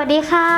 วัสดีค่ะ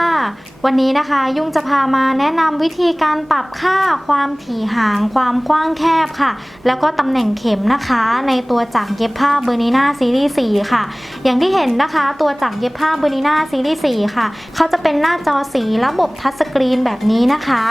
วันนี้นะคะยุ่งจะพามาแนะนำวิธีการปรับค่าความถี่ห่างความกว้างแคบค่ะ แล้วก็ตำแหน่งเข็มนะคะ ในตัวจักรเย็บผ้าเบอร์นีนาซีรีส์4ค่ะ อย่างที่เห็นนะคะ ตัวจักรเย็บผ้าเบอร์นีนาซีรีส์4ค่ะ เขาจะเป็นหน้าจอสีระบบทัชสกรีนแบบนี้นะคะ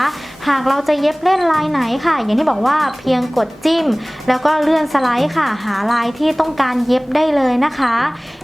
หากเราจะเย็บเล่นลายไหนค่ะ อย่างที่บอกว่าเพียงกดจิ้ม แล้วก็เลื่อนสไลด์ค่ะ หาลายที่ต้องการเย็บได้เลยนะคะ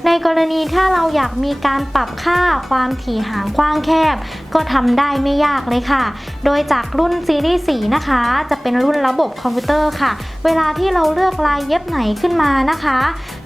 ในกรณีถ้าเราอยากมีการปรับค่าความถี่หางกว้างแคบ ก็ทำได้ไม่ยากเลยค่ะ โดยจากรุ่นซีรีส์4นะคะ จะเป็นรุ่นระบบคอมพิวเตอร์ค่ะ เวลาที่เราเลือกลายเย็บไหนขึ้นมานะคะ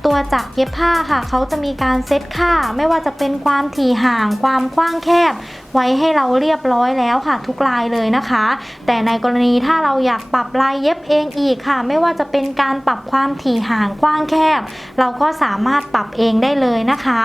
ตัวจักรเย็บผ้าค่ะ เขาจะมีการเซตค่า ไม่ว่าจะเป็นความถี่ห่าง ความกว้างแคบ ไว้ให้เราเรียบร้อยแล้วค่ะ ทุกลายเลยนะคะ แต่ในกรณีถ้าเราอยากปรับลายเย็บเองอีกค่ะ ไม่ว่าจะเป็นการปรับความถี่ห่างกว้างแคบ เราก็สามารถปรับเองได้เลยนะคะ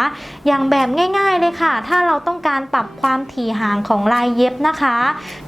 อย่างแบบง่ายๆเลยค่ะ ถ้าเราต้องการปรับความถี่ห่างของลายเย็บนะคะ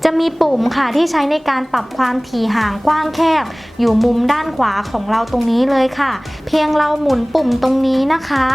จะมีปุ่มค่ะที่ใช้ในการปรับความถี่ห่างกว้างแคบ อยู่มุมด้านขวาของเราตรงนี้เลยค่ะ เพียงเราหมุนปุ่มตรงนี้นะคะ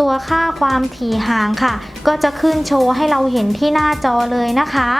ตัวค่าความถี่ห่างค่ะ ก็จะขึ้นโชว์ให้เราเห็นที่หน้าจอเลยนะคะ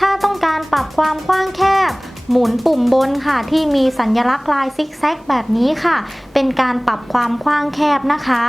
ถ้าต้องการปรับความกว้างแคบหมุนปุ่มบนค่ะ ที่มีสัญลักษณ์ลายซิกแซกแบบนี้ค่ะ เป็นการปรับความกว้างแคบนะคะ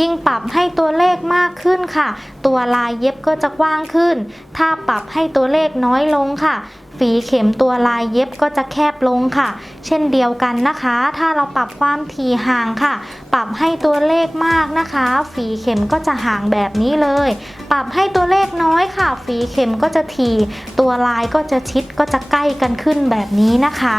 ยิ่งปรับให้ตัวเลขมากขึ้นค่ะ ตัวลายเย็บก็จะกว้างขึ้น ถ้าปรับให้ตัวเลขน้อยลงค่ะฝีเข็มตัวลายเย็บก็จะแคบลงค่ะ เช่นเดียวกันนะคะ ถ้าเราปรับความถี่ห่างค่ะ ปรับให้ตัวเลขมากนะคะ ฝีเข็มก็จะห่างแบบนี้เลย ปรับให้ตัวเลขน้อยค่ะ ฝีเข็มก็จะถี่ ตัวลายก็จะชิดก็จะใกล้กันขึ้นแบบนี้นะคะ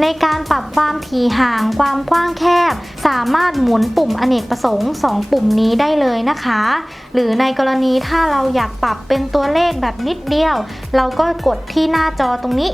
ในการปรับความถี่ห่างความกว้างแคบ สามารถหมุนปุ่มอเนกประสงค์ 2 ปุ่มนี้ได้เลยนะคะ หรือในกรณีถ้าเราอยากปรับเป็นตัวเลขแบบนิดเดียว เราก็กดที่หน้าจอตรงนี้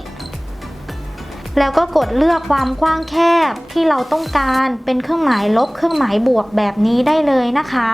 แล้วก็กดเลือกความกว้างแคบที่เราต้องการเป็นเครื่องหมายลบเครื่องหมายบวกแบบนี้ได้เลยนะคะ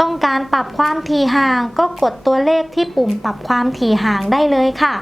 ต้องการปรับความถี่ห่าง ก็กดตัวเลขที่ปุ่มปรับความถี่ห่างได้เลยค่ะ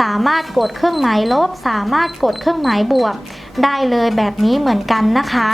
สามารถกดเครื่องหมายลบ สามารถกดเครื่องหมายบวกได้เลยแบบนี้เหมือนกันนะคะ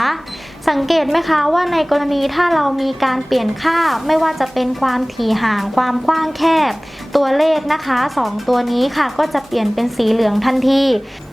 สังเกตไหมคะว่าในกรณีถ้าเรามีการเปลี่ยนค่า ไม่ว่าจะเป็นความถี่ห่าง ความกว้างแคบ ตัวเลขนะคะ 2 ตัวนี้ค่ะก็จะเปลี่ยนเป็นสีเหลืองทันที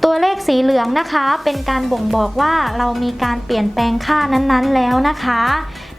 ตัวเลขสีเหลืองนะคะ เป็นการบ่งบอกว่าเรามีการเปลี่ยนแปลงค่านั้นๆ แล้วนะคะ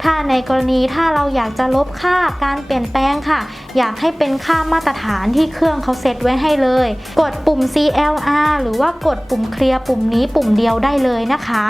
ถ้าในกรณีถ้าเราอยากจะลบค่าการเปลี่ยนแปลงค่ะ อยากให้เป็นค่ามาตรฐานที่เครื่องเขาเซตไว้ให้เลย กดปุ่ม CLR หรือว่ากดปุ่มเคลียร์ปุ่มนี้ปุ่มเดียวได้เลยนะคะ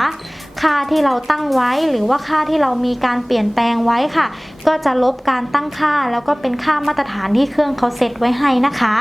ค่าที่เราตั้งไว้ หรือว่าค่าที่เรามีการเปลี่ยนแปลงไว้ค่ะ ก็จะลบการตั้งค่า แล้วก็เป็นค่ามาตรฐานที่เครื่องเขาเซตไว้ให้นะคะ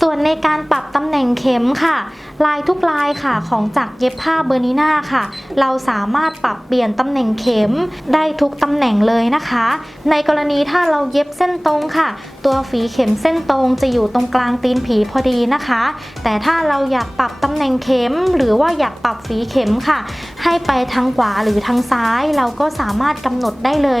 ส่วนในการปรับตำแหน่งเข็มค่ะ ลายทุกลายค่ะของจักรเย็บผ้าเบอร์นีนาค่ะ เราสามารถปรับเปลี่ยนตำแหน่งเข็มได้ทุกตำแหน่งเลยนะคะ ในกรณีถ้าเราเย็บเส้นตรงค่ะ ตัวฝีเข็มเส้นตรงจะอยู่ตรงกลางตีนผีพอดีนะคะ แต่ถ้าเราอยากปรับตำแหน่งเข็ม หรือว่าอยากปรับฝีเข็มค่ะ ให้ไปทางขวาหรือทางซ้ายเราก็สามารถกำหนดได้เลย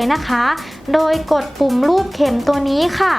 นะคะ โดยกดปุ่มรูปเข็มตัวนี้ค่ะ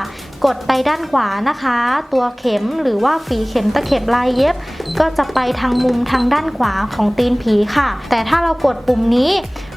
กดไปด้านขวานะคะ ตัวเข็มหรือว่าฝีเข็มตะเข็บลายเย็บ ก็จะไปทางมุมทางด้านขวาของตีนผีค่ะ แต่ถ้าเรากดปุ่มนี้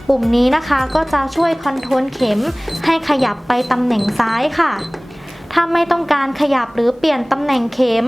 ปุ่มนี้นะคะก็จะช่วยคอนโทรลเข็มให้ขยับไปตำแหน่งซ้ายค่ะ ถ้าไม่ต้องการขยับหรือเปลี่ยนตำแหน่งเข็ม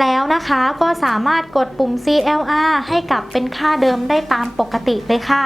แล้วนะคะก็สามารถกดปุ่ม CLR ให้กลับเป็นค่าเดิมได้ตามปกติเลยค่ะ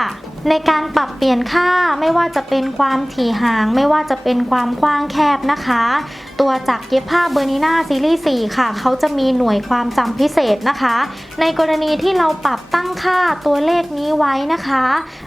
ในการปรับเปลี่ยนค่าไม่ว่าจะเป็นความถี่ห่าง ไม่ว่าจะเป็นความกว้างแคบนะคะ ตัวจักเย็บผ้าเบอร์นีนาซีรีส์4ค่ะ เขาจะมีหน่วยความจำพิเศษนะคะ ในกรณีที่เราปรับตั้งค่าตัวเลขนี้ไว้นะคะ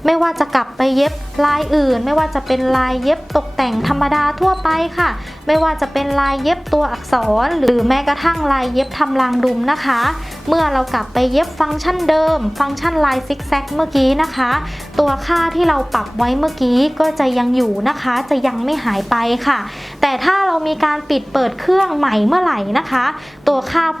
ไม่ว่าจะกลับไปเย็บลายอื่น ไม่ว่าจะเป็นลายเย็บตกแต่งธรรมดาทั่วไปค่ะ ไม่ว่าจะเป็นลายเย็บตัวอักษร หรือแม้กระทั่งลายเย็บทำรางดุมนะคะ เมื่อเรากลับไปเย็บฟังก์ชันเดิม ฟังก์ชันลายซิกแซกเมื่อกี้นะคะ ตัวค่าที่เราปรับไว้เมื่อกี้ก็จะยังอยู่นะคะ จะยังไม่หายไปค่ะ แต่ถ้าเรามีการปิดเปิดเครื่องใหม่เมื่อไหร่นะคะ ตัวค่าพ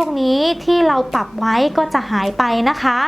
วกนี้ที่เราปรับไว้ก็จะหายไปนะคะ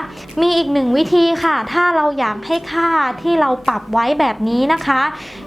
มีอีกหนึ่งวิธีค่ะ ถ้าเราอยากให้ค่าที่เราปรับไว้แบบนี้นะคะ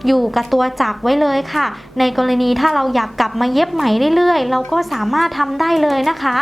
อยู่กับตัวจักรไว้เลยค่ะ ในกรณีถ้าเราอยากกลับมาเย็บใหม่เรื่อยๆ เราก็สามารถทำได้เลยนะคะ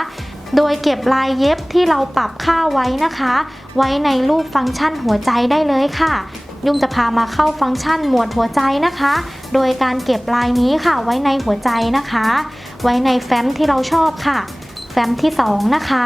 โดยเก็บลายเย็บที่เราปรับค่าไว้นะคะ ไว้ในรูปฟังก์ชันหัวใจได้เลยค่ะ ยุ่งจะพามาเข้าฟังก์ชันหมวดหัวใจนะคะ โดยการเก็บลายนี้ค่ะ ไว้ในหัวใจนะคะ ไว้ในแฟ้มที่เราชอบค่ะ แฟ้มที่ 2 นะคะ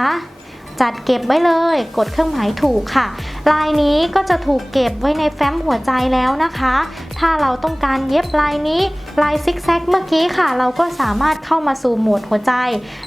จัดเก็บไว้เลย กดเครื่องหมายถูกค่ะ ลายนี้ก็จะถูกเก็บไว้ในแฟ้มหัวใจแล้วนะคะ ถ้าเราต้องการเย็บลายนี้ ลายซิกแซกเมื่อกี้ค่ะ เราก็สามารถเข้ามาสู่โหมดหัวใจ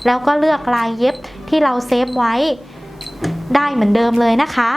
แล้วก็เลือกลายเย็บที่เราเซฟไว้ ได้เหมือนเดิมเลยนะคะ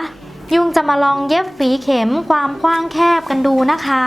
ยุงจะมาลองเย็บฝีเข็มความกว้างแคบกันดูนะคะ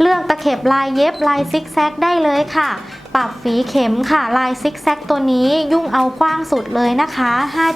เลือกตะเข็บลายเย็บลายซิกแซกได้เลยค่ะ ปรับฝีเข็มค่ะลายซิกแซกตัวนี้ยุ่งเอากว้างสุดเลยนะคะ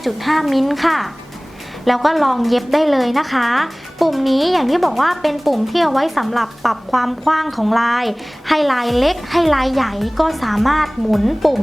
5.5 มิลค่ะ แล้วก็ลองเย็บได้เลยนะคะ ปุ่มนี้อย่างที่บอกว่าเป็นปุ่มที่เอาไว้สำหรับปรับความกว้างของลาย ให้ลายเล็ก ให้ลายใหญ่ก็สามารถหมุนปุ่ม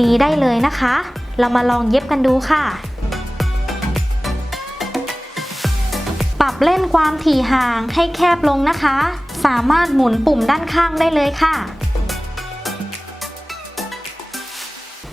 นี้ได้เลยนะคะ เรามาลองเย็บกันดูค่ะ บเล่นความถี่ห่างให้แคบลงนะคะ สามารถหมุนปุ่มด้านข้างได้เลยค่ะ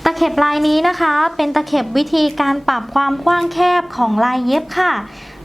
ตะเข็บลายนี้นะคะ เป็นตะเข็บวิธีการปรับความกว้างแคบของลายเย็บค่ะ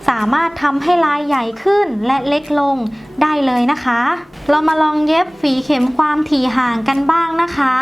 สามารถทำให้ลายใหญ่ขึ้นและเล็กลงได้เลยนะคะ เรามาลองเย็บฝีเข็มความถี่ห่างกันบ้างนะคะ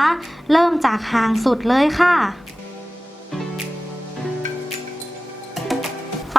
เริ่มจากห่างสุดเลยค่ะ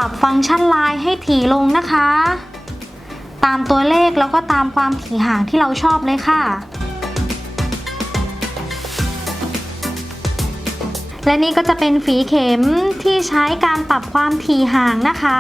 รับฟังก์ชันไลายให้ถี่ลงนะคะ ตามตัวเลขแล้วก็ตามความถี่ห่างที่เราชอบเลยค่ะ และนี่ก็จะเป็นฝีเข็มที่ใช้การปรับความถี่ห่างนะคะ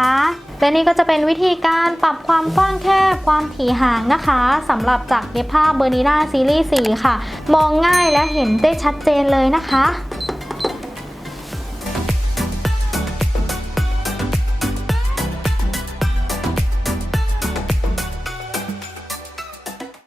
และนี่ก็จะเป็นวิธีการปรับความกว้างแคบความถี่ห่างนะคะสำหรับจากเย็บผ้าเบอร์นีนาซีรีส์4ค่ะ มองง่ายและเห็นได้ชัดเจนเลยนะคะ